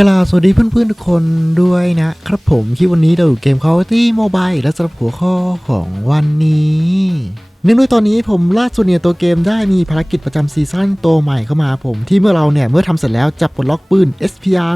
กล่าวสวัสดีเพื่อนๆทุกคนด้วยนะครับผมคลิปวันนี้เราอยู่เกม Call of Duty Mobile และสำหรับหัวข้อของวันนี้เนื่องด้วยตอนนี้ผมล่าสุดเนี่ยตัวเกมได้มีภารกิจประจำซีซั่นตัวใหม่เข้ามาผม ที่เมื่อเราเนี่ยเมื่อทำเสร็จแล้วจะปลดล็อกปืน SPR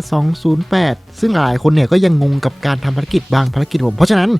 208 ซึ่งหลายคนเนี่ยก็ยังงงกับการทำภารกิจบางภารกิจผม เพราะฉะนั้น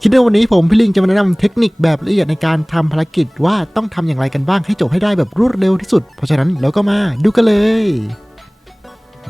คลิปในวันนี้ผมพี่ลิงจะมาแนะนำเทคนิคแบบละเอียดในการทำภารกิจว่าต้องทำอย่างไรกันบ้างให้จบให้ได้แบบรวดเร็วที่สุด เพราะฉะนั้นเราก็มาดูกันเลย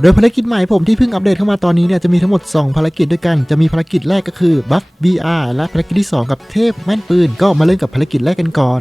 โดยภารกิจใหม่ผมที่เพิ่งอัปเดตเข้ามาตอนนี้เนี่ยจะมีทั้งหมด 2 ภารกิจด้วยกัน จะมีภารกิจแรกก็คือ Buff BR และภารกิจที่ 2 กับเทพแม่นปืน ก็มาเล่นกับภารกิจแรกกันก่อน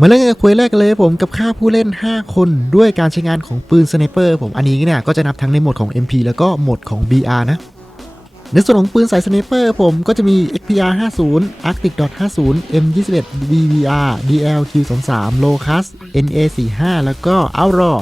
มาเล่นกับคุยแรกกันเลยผมกับค่าผู้เล่น 5 คนด้วยการใช้งานของปืนสไนเปอร์ผมอันนี้เนี่ยก็จะนับทั้งในโหมดของ MP แล้วก็โหมดของ BR นะในส่วนของปืนสายสไนเปอร์ผมก็จะมี XPR 50 Arctic 50 M21 BBR DLQ 23 Locus NA 45แล้วก็ Outlaw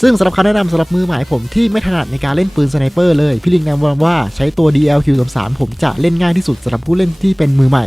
ซึ่งสำหรับคำแนะนำสำหรับมือใหม่ผมที่ไม่ถนัดในการเล่นปืนสไนเปอร์เลยพี่ลิงแนะนำว่าใช้ตัว DLQ33 ผมจะเล่นง่ายที่สุดสำหรับผู้เล่นที่เป็นมือใหม่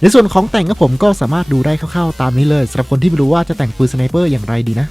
ในส่วนของแต่งก็ผมก็สามารถดูได้คร่าวๆตามนี้เลยสำหรับคนที่ไม่รู้ว่าจะแต่งปืนสไนเปอร์อย่างไรดีนะ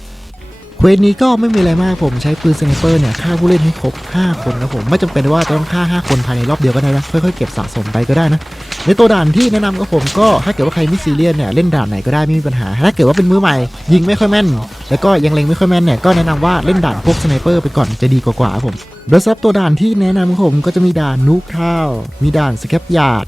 เวสนี้ก็ไม่มีอะไรมากผมใช้ปืนสไนเปอร์เนี่ยฆ่าผู้เล่นให้ครบ 5 คนนะผมไม่จำเป็นว่าจะต้องฆ่า 5 คนภายในรอบเดียวก็ได้นะค่อยๆเก็บสะสมไปก็ได้นะ ในตัวด่านที่แนะนำก็ผมก็ถ้าเกิดว่าใครไม่ซีเรียสเนี่ยเล่นด่านไหนก็ได้ไม่มีปัญหา ถ้าเกิดว่าเป็นมือใหม่ยิงไม่ค่อยแม่น แล้วก็ยังเล็งไม่ค่อยแม่นเนี่ยก็แนะนำว่าเล่นด่านพวกสไนเปอร์ไปก่อนจะดีกว่าครับผมโดยซับตัวด่านที่แนะนำของผมก็จะมีด่านนูคทาว มีด่านสแคปยาร์ด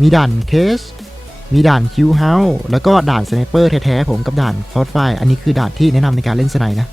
มีด่านเคส มีด่านคิวเฮาแล้วก็ด่านสไนเปอร์แท้ๆผมกับด่านฟอสไฟอันนี้คือด่านที่แนะนำในการเล่นสไนนะ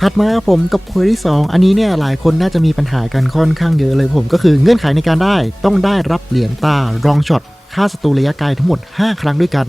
ถัดมาผมกับคุยที่ 2 อันนี้เนี่ยหลายคนน่าจะมีปัญหากันค่อนข้างเยอะเลยผมก็คือเงื่อนไขในการได้ต้องได้รับเหรียญตารองช็อตค่าศัตรูระยะไกลทั้งหมด 5 ครั้งด้วยกัน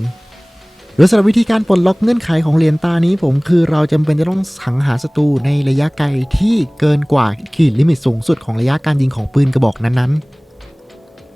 โดยสำหรับวิธีการปลดล็อกเงื่อนไขของเหรียญตานี้ผมคือเราจำเป็นจะต้องสังหารศัตรูในระยะไกลที่เกินกว่าขีดลิมิตสูงสุดของระยะการยิงของปืนกระบอกนั้นๆ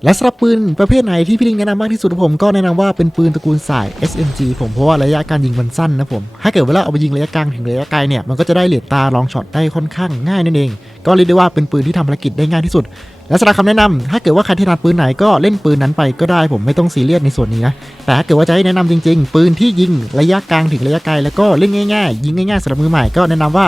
และสำหรับปืนประเภทไหนที่พี่ลิงแนะนำมากที่สุดผมก็แนะนำว่าเป็นปืนตระกูลสาย SMG ผมเพราะว่าระยะการยิงมันสั้นนะผม ถ้าเกิดเวลาเอาไปยิงระยะกลางถึงระยะไกลเนี่ยมันก็จะได้เหรียญตาลองช็อตได้ค่อนข้างง่ายนั่นเอง ก็เรียกได้ว่าเป็นปืนที่ทำภารกิจได้ง่ายที่สุด และสำหรับคำแนะนำถ้าเกิดว่าใครที่นัดปืนไหนก็เล่นปืนนั้นไปก็ได้ผมไม่ต้องซีเรียสในส่วนนี้นะแต่ถ้าเกิดว่าจะให้แนะนำจริง ๆ ปืนที่ยิงระยะกลางถึงระยะไกลแล้วก็เล่นง่าย ๆ ยิงง่ายๆสำหรับมือใหม่ก็แนะนำว่า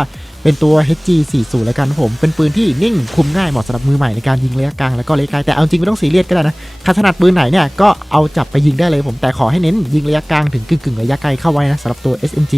เป็นตัว HG 40 แล้วกันครับผมเป็นปืนที่นิ่งคุมง่ายเหมาะสำหรับมือใหม่ในการยิงระยะกลางแล้วก็ระยะไกลแต่เอาจริงไม่ต้องซีเรียสก็ได้นะถ้าถนัดปืนไหนเนี่ยก็เอาจับไปยิงได้เลยผมแต่ขอให้เน้นยิงระยะกลางถึงกึ่งกึ่งๆระยะไกลเข้าไว้นะสำหรับตัว SMG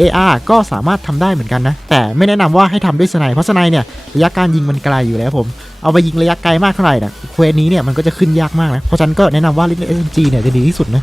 AR ก็สามารถทำได้เหมือนกันนะแต่ไม่แนะนำว่าให้ทำด้วยสไนเพราะสไนเนี่ยระยะการยิงมันไกลอยู่แล้วผมเอาไปยิงระยะไกลมากเท่าไหร่นะเควสนี้เนี่ยมันก็จะขึ้นยากมากนะเพราะฉะนั้นก็แนะนำว่าเล่น SMG เนี่ยจะดีที่สุดนะ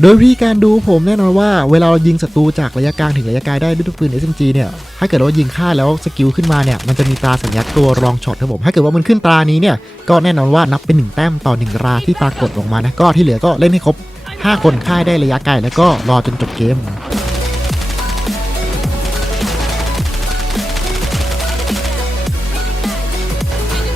โดยวิธีการดูผมแน่นอนว่าเวลาเรายิงศัตรูจากระยะกลางถึงระยะไกลได้ด้วยปืน SMG เนี่ยถ้าเกิดว่ายิงฆ่าแล้วสกิลขึ้นมาเนี่ยมันจะมีตราสัญลักษณ์ตัวรองช็อตครับผมถ้าเกิดว่ามันขึ้นตรานี้เนี่ยก็แน่นอนว่านับเป็น 1 แต้มต่อ 1 ราที่ปรากฏออกมานะก็ที่เหลือก็เล่นให้ครบ 5 คนฆ่าได้ระยะไกลแล้วก็รอจนจบเกม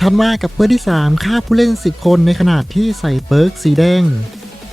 ถัดมากับเพื่อที่ 3 ฆ่าผู้เล่น 10 คนในขนาดที่ใส่เปิร์กสีแดง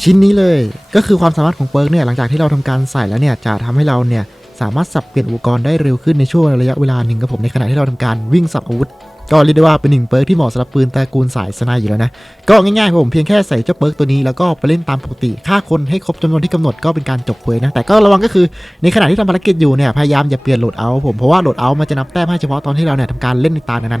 ชิ้นนี้เลยก็คือความสามารถของเปิร์กเนี่ยหลังจากที่เราทำการใส่แล้วเนี่ยจะทำให้เราเนี่ยสามารถสับเปลี่ยนอุปกรณ์ได้เร็วขึ้นในช่วงระยะเวลาหนึ่งครับผมในขณะที่เราทำการวิ่งสับอาวุธ ก็เรียกได้ว่าเป็นหนึ่งเปิร์กที่เหมาะสำหรับปืนตระกูลสายสไนอยู่แล้วนะก็ง่ายๆครับผมเพียงแค่ใส่เจ้าเปิร์กตัวนี้แล้วก็ไปเล่นตามปกติฆ่าคนให้ครบจำนวนที่กำหนดก็เป็นการจบเควนะแต่ก็ระวังก็คือในขณะที่ทำภารกิจอยู่เนี่ยพยายามอย่าเปลี่ยนโหลดเอาผมเพราะว่าโหลดเอามันจะนับแต้มให้เฉพาะตอนที่เราเนี่ยทำการเล่นในตานั้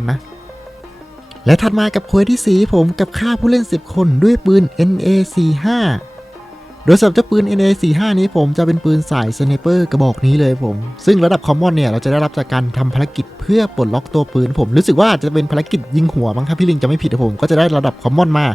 นนะ และถัดมากับควสที่4ผมกับฆ่าผู้เล่น 10 คนด้วยปืน NA45 โดยสำหรับเจ้าปืน NA45 นี้ผมจะเป็นปืนสายสไนเปอร์กระบอกนี้เลยผม ซึ่งระดับคอมมอนเนี่ยเราจะได้รับจากการทำภารกิจเพื่อปลดล็อกตัวปืน ผมรู้สึกว่าจะเป็นภารกิจยิงหัวมั้งครับพี่ลิงจะไม่ผิดผมก็จะได้ระดับคอมมอนมา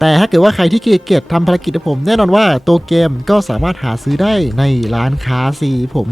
แต่ถ้าเกิดว่าใครที่เกียจทำภารกิจนะผม แน่นอนว่าตัวเกมก็สามารถหาซื้อได้ในร้านค้าซีผม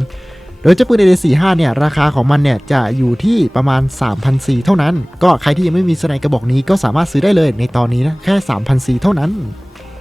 ดยเจ้าปืน AD45 เนี่ยราคาของมันเนี่ยจะอยู่ที่ประมาณ 3,004เท่านั้น ก็ใครที่ยังไม่มีสไนกระบอกนี้ก็สามารถซื้อได้เลยในตอนนี้นะแค่ 3,004เท่านั้น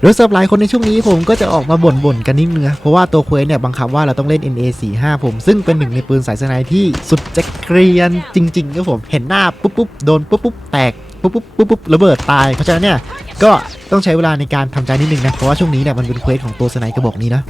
โดยสำหรับหลายคนในช่วงนี้ผมก็จะออกมาบ่นๆกันนิดนึงนะเพราะว่าตัวเควสเนี่ยบังคับว่าเราต้องเล่น NA45 ผมซึ่งเป็นหนึ่งในปืนสายสไนที่สุดจะเกรียนจริงๆครับผมเห็นหน้าปุ๊บปุ๊บโดนปุ๊บปุ๊บแตกปุ๊บปุ๊บปุ๊บปุ๊บระเบิดตายเพราะฉะนั้นเนี่ยก็ต้องใช้เวลาในการทำใจนิดนึงนะเพราะว่าช่วงนี้เนี่ยมันเป็นเควสของตัวสไนกระบอกนี้นะ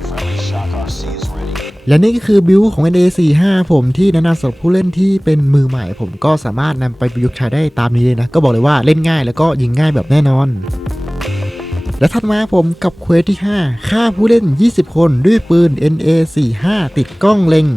และนี่ก็คือบิลของ NA45 ผมที่แนะนำสำหรับผู้เล่นที่เป็นมือใหม่ ผมก็สามารถนำไปประยุกต์ใช้ได้ตามนี้เลยนะ ก็บอกเลยว่าเล่นง่ายแล้วก็ยิงง่ายแบบแน่นอน และถัดมาผมกับเควสที่ 5 ฆ่าผู้เล่น 20 คนด้วยปืน NA45 ติดกล้องเล็ง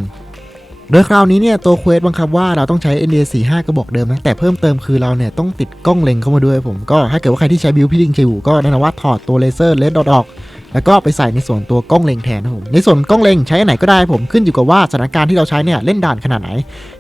โดยคราวนี้เนี่ยตัวเควสบังคับว่าเราต้องใช้ NA45 กระบอกเดิมนะ แต่เพิ่มเติมคือเราเนี่ยต้องติดกล้องเล็งเข้ามาด้วยผมก็ถ้าเกิดว่าใครที่ใช้บิวพี่ลิงอยู่ก็แนะนำว่าถอดตัวเลเซอร์เลดดอทออก แล้วก็ไปใส่ในส่วนตัวกล้องเล็งแทนนะผมในส่วนกล้องเล็งใช้ไหนก็ได้ผมขึ้นอยู่กับว่าสถานการณ์ที่เราใช้เนี่ยเล่นด่านขนาดไหน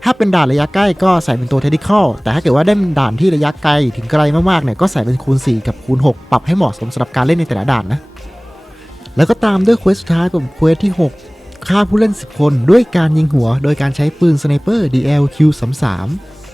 ถ้าเป็นด่านระยะใกล้ก็ใส่เป็นตัว tactical แต่ถ้าเกิดว่าได้เป็นด่านที่ระยะไกลถึงไกลมากๆเนี่ยก็ใส่เป็นคูณ 4 กับคูณ 6 ปรับให้เหมาะสมสำหรับการเล่นในแต่ละด่านนะแล้วก็ตามด้วยเควสสุดท้ายผมเควสที่ 6ฆ่าผู้เล่น 10 คน ด้วยการยิงหัว โดยการใช้ปืนสไนเปอร์ DLQ33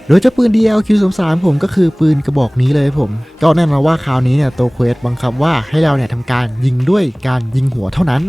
โดยเจ้าปืน DLQ33 ผมก็คือปืนกระบอกนี้เลยผม ก็แน่นอนว่าคราวนี้เนี่ยตัวเควสบังคับว่าให้เราเนี่ยทำการยิงด้วยการยิงหัวเท่านั้น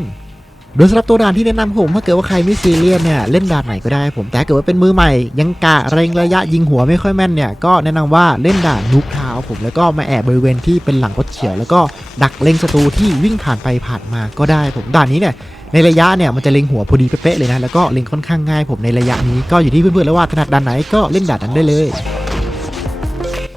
โดยสำหรับตัวด่านที่แนะนำผมถ้าเกิดว่าใครไม่ซีเรียสเนี่ยเล่นด่านไหนก็ได้ผมแต่เกิดว่าเป็นมือใหม่ ยังกะเร็งระยะยิงหัวไม่ค่อยแม่นเนี่ยก็แนะนำว่าเล่นด่านนุกเท้าผมแล้วก็มาแอบบริเวณที่เป็นหลังรถเฉียว แล้วก็ดักเล็งศัตรูที่วิ่งผ่านไปผ่านมาก็ได้ผมด่านนี้เนี่ยในระยะเนี่ยมันจะเล็งหัวพอดีเป๊ะเลยนะแล้วก็เล็งค่อนข้างง่ายผมในระยะนี้ก็อยู่ที่เพื่อนๆแล้วว่าถนัดด่านไหนก็เล่นด่านนั้นได้เลย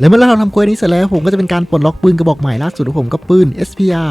แล้วเมื่อเราทำเควสนี้เสร็จแล้วผมก็จะเป็นการปลดล็อกปืนกระบอกใหม่ล่าสุดของผมก็ปืน SPR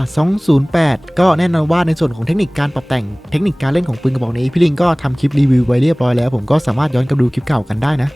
208 ก็แน่นอนว่าในส่วนของเทคนิคการปรับแต่งเทคนิคการเล่นของปืนกระบอกนี้พี่ลิงก็ทำคลิปรีวิวไว้เรียบร้อยแล้ว ผมก็สามารถย้อนกลับดูคลิปเก่ากันได้นะ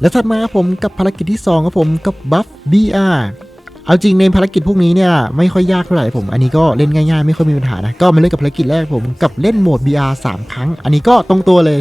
แล้วถัดมาผมกับภารกิจที่2ครับผมกับ Buff BR เอาจริงในภารกิจพวกนี้เนี่ยไม่ค่อยยากเท่าไหร่ผม อันนี้ก็เล่นง่ายๆ ไม่ค่อยมีปัญหานะ ก็มาเล่นกับภารกิจแรกผมกับเล่นโหมด BR 3 ครั้ง อันนี้ก็ตรงตัวเลย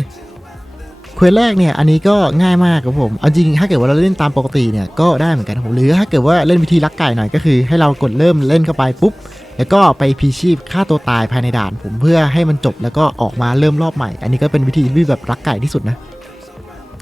เควสแรกเนี่ยอันนี้ก็ง่ายมากครับผมเอาจริงถ้าเกิดว่าเราเล่นตามปกติเนี่ยก็ได้เหมือนกันครับผมหรือถ้าเกิดว่าเล่นวิธีลักไก่หน่อยก็คือ ให้เรากดเริ่มเล่นเข้าไปปุ๊บแล้วก็ไปพีชีพฆ่าตัวตายภายในด่าน ผมเพื่อให้มันจบแล้วก็ออกมาเริ่มรอบใหม่ อันนี้ก็เป็นวิธีที่แบบรักไก่ที่สุดนะ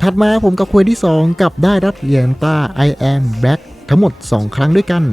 ถัดมาผมกับเควสที่ 2 กับได้รับเหรียญตา I am black ทั้งหมด 2 ครั้งด้วยกัน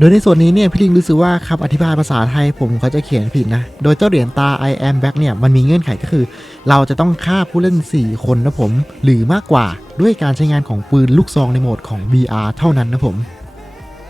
โดยในส่วนนี้เนี่ยพี่ลิงรู้สึกว่าคำอธิบายภาษาไทยผมเขาจะเขียนผิดนะ โดยเจ้าเหรียญตา I am back เนี่ยมันมีเงื่อนไขก็คือ เราจะต้องฆ่าผู้เล่น 4 คนนะผม หรือมากกว่าด้วยการใช้งานของปืนลูกซองในโหมดของ BR เท่านั้นนะผม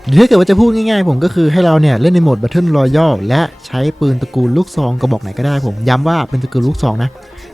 หรือถ้าเกิดว่าจะพูดง่ายๆ ผมก็คือให้เราเนี่ยเล่นในโหมด Battle Royale และใช้ปืนตระกูลลูกซองกระบอกไหนก็ได้ผม ย้ำว่าเป็นตระกูลลูกซองนะ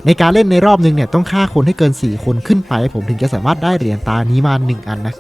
ในการเล่นในรอบนึงเนี่ยต้องฆ่าคนให้เกิน 4 คนขึ้นไป ผมถึงจะสามารถได้เหรียญตานี้มา 1 อันนะ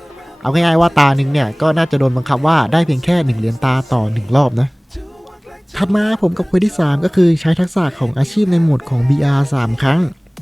เอาง่ายๆว่าตาหนึ่งเนี่ยก็น่าจะโดนบังคับว่าได้เพียงแค่1เหรียญตาต่อ 1 รอบนะถัดมาผมกับเควสที่ 3 ก็คือใช้ทักษะของอาชีพในโหมดของ BR 3 ครั้ง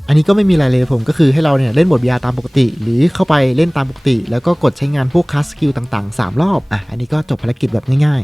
อันนี้ก็ไม่มีอะไรเลยผมก็คือให้เราเนี่ยเล่นโหมด BR ตามปกติ หรือเข้าไปเล่นตามปกติ แล้วก็กดใช้งานพวกคัสสกิลต่างๆ 3 รอบอะอันนี้ก็จบภารกิจแบบง่าย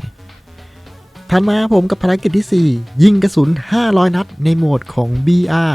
ๆถัดมาผมกับภารกิจที่ 4 ยิงกระสุน 500 นัดในโหมดของ BR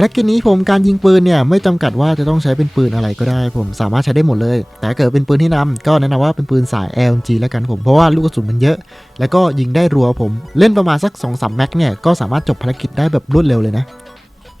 ารกิจนี้ผมการยิงปืนเนี่ยไม่จำกัดว่าจะต้องใช้เป็นปืนอะไรก็ได้ ผมสามารถใช้ได้หมดเลย แต่เกิดเป็นปืนที่นำก็แนะนำว่าเป็นปืนสาย LG แล้วกันผมเพราะว่าลูกกระสุนมันเยอะ แล้วก็ยิงได้รัวผมเล่นประมาณสัก2-3แม็กเนี่ยก็สามารถจบภารกิจได้แบบรวดเร็วเลยนะ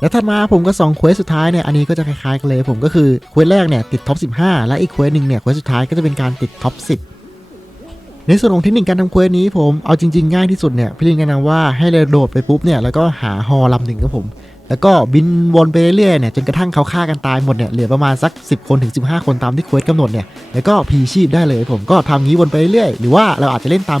แล้วถัดมาผมก็สองเควสสุดท้ายเนี่ยอันนี้ก็จะคล้ายๆกันเลย ผมก็คือเควสแรกเนี่ยติดท็อป15 และอีกเควสหนึ่งเนี่ยเควสสุดท้ายก็จะเป็นการติดท็อป10ในส่วนของเทคนิคการทำเควสนี้ผมเอาจริงๆง่ายที่สุดเนี่ยพี่ลิงแนะนำว่าให้เราโดดไปปุ๊บเนี่ยแล้วก็หาฮอลำหนึ่งครับผม แล้วก็บินวนไปเรื่อยๆเนี่ยจนกระทั่งเขาฆ่ากันตายหมดเนี่ยเหลือประมาณสัก 10 คนถึง 15 คนตามที่เควสกำหนดเนี่ยแล้วก็พีชีพได้เลยผมก็ทำงี้วนไปเรื่อยๆหรือว่าเราอาจจะเล่นตาม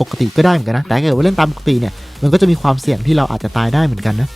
ปกติก็ได้เหมือนกันนะแต่ถ้าเกิดว่าเล่นตามปกติเนี่ยมันก็จะมีความเสี่ยงที่เราอาจจะตายได้เหมือนกันนะ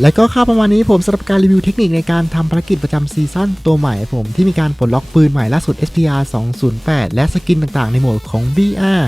และก็ค่าประมาณนี้ผมสำหรับการรีวิวเทคนิคในการทำภารกิจประจำซีซั่นตัวใหม่ผมที่มีการปลดล็อกปืนใหม่ล่าสุด SPR 208 และสกินต่างๆในโหมดของ BR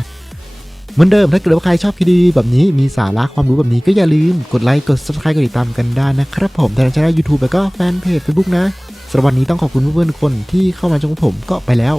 เหมือนเดิมถ้าเกิดว่าใครชอบคลิปดีแบบนี้มีสาระความรู้แบบนี้ก็อย่าลืมกดไลค์กด subscribe กดติดตามกันได้นะครับผมทางช่องยูทูบแล้วก็แฟนเพจเฟซบุ๊กนะสำหรับวันนี้ต้องขอบคุณเพื่อนๆทุกคนที่เข้ามาชมผมก็ไปแล้ว